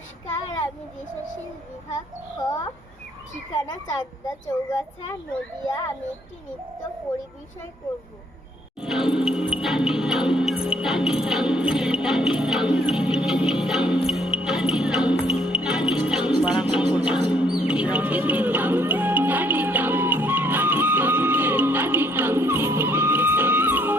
নমস্কার আমি যশস্বীল বিভাগ খ ঠিকানা চাকদা চৌগাছা নদিয়া। আমি একটি নৃত্য পরিবেশয় করব।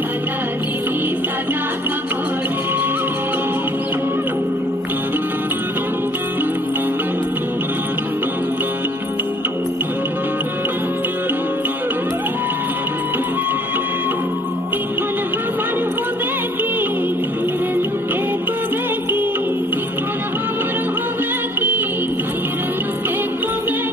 সাদা দিলি সাদা